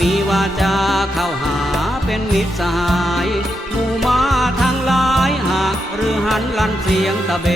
มีวาจาเข้าหาเป็นมิตรสหายหมู่มาทั้งหลายหากหรือหันลันเสียงตะเบ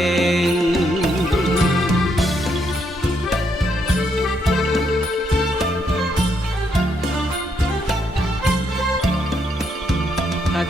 ง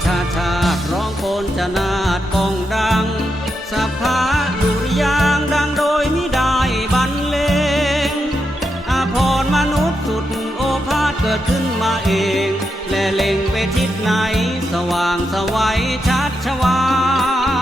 ชาชาติร้องโคนจะนาดกองดังสภา เอง และเล็งไปทิศไหน สว่างสวัยชัดชวา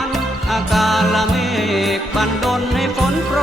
น อากาศละเมฆบันดลให้ฝนโปร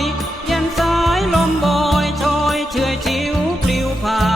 ยเย็นสายลมโบยโชยเชื่อยชิวปลิวผ่า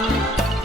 น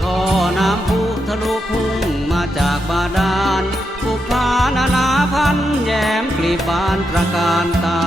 ท่อน้ำพุทะลุพุ่งมาจากบาดาลภูผานานาพันแย้มกลีบานตระการตา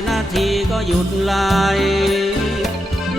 นนาทีก็หยุดไหล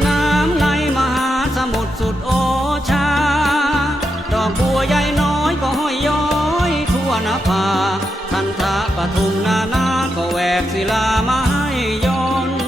น้ำในมหาสมุทรสุดโอชา ดอกบัวใหญ่น้อยก็ห้อยย้อยทั่วนาภาทันทะปทุมนานาก็แหวกศิลามาให้ยน์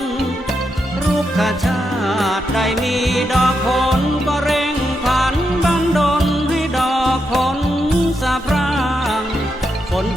รูปขชาติได้มีดอกโพ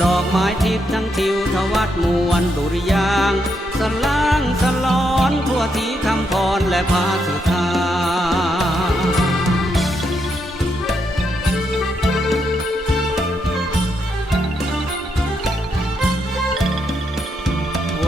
ดอกไม้ทิพย์ทั้งทิวทวัดมวลดุริยางสล่างสลอนทั่วทีคำพรและพาสุธา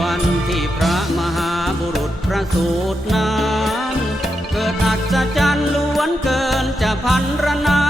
วันที่พระมหาบุรุษประสูตินั้น เกิดอัศจรรย์ล้วนเกินจะพันรนา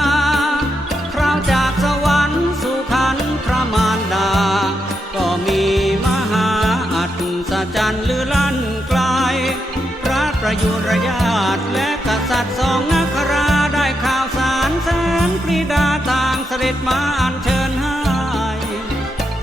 ระประยุรญาติและกษัตริย์สองนักราได้ข่าวสารแสนปรีดาต่างเสด็จมาอัญเชิญให้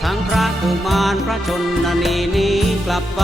ทั้งพระกุมารพระชนนีนี้กลับไป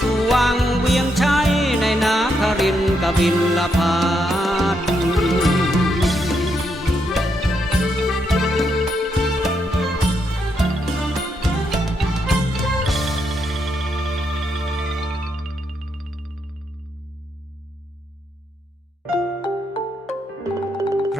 สู่วังเวียงชัยในนาครินกบินละพา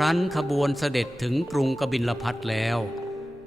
รั้นขบวนเสด็จถึงกรุงกบิลพัทแล้ว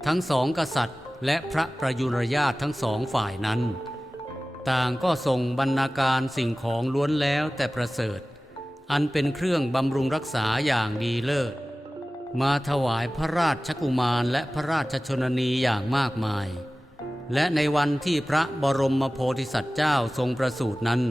ทั้งสองกษัตริย์และพระประยุรญาตทั้งสองฝ่ายนั้น ต่างก็ส่งบรรณาการสิ่งของล้วนแล้วแต่ประเสริฐ อันเป็นเครื่องบำรุงรักษาอย่างดีเลิศ มาถวายพระราชกุมารและพระราชชนนีอย่างมากมาย และในวันที่พระบรมโพธิสัตว์เจ้าทรงประสูตินั้น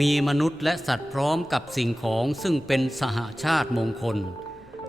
มีมนุษย์และสัตว์พร้อมกับสิ่งของซึ่งเป็นสหชาติมงคล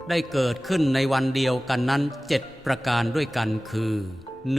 ได้เกิดขึ้นในวันเดียวกันนั้นเจ็ดประการด้วยกันคือ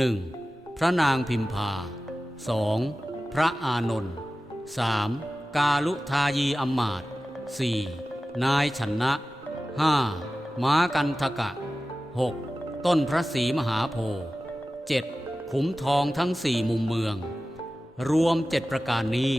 1. พระนางพิมพา 2. พระอานนท์ 3. กาลุทายีอมาตย์ 4. นายชนะ 5. ม้ากันทกะ 6. ต้นพระศรีมหาโพธิ์ 7. ขุมทองทั้งสี่มุมเมือง รวมเจ็ดประการนี้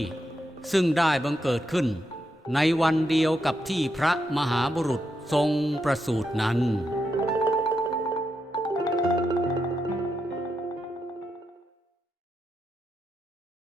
ซึ่งได้บังเกิดขึ้น ในวันเดียวกับที่พระมหาบุรุษ ทรงประสูตินั้น